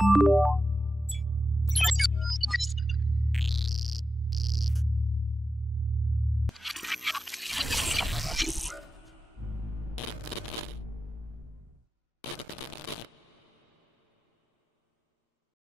you